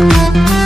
Música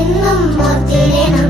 എന്നും ഓർത്തിടണം